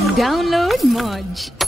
Download Modge.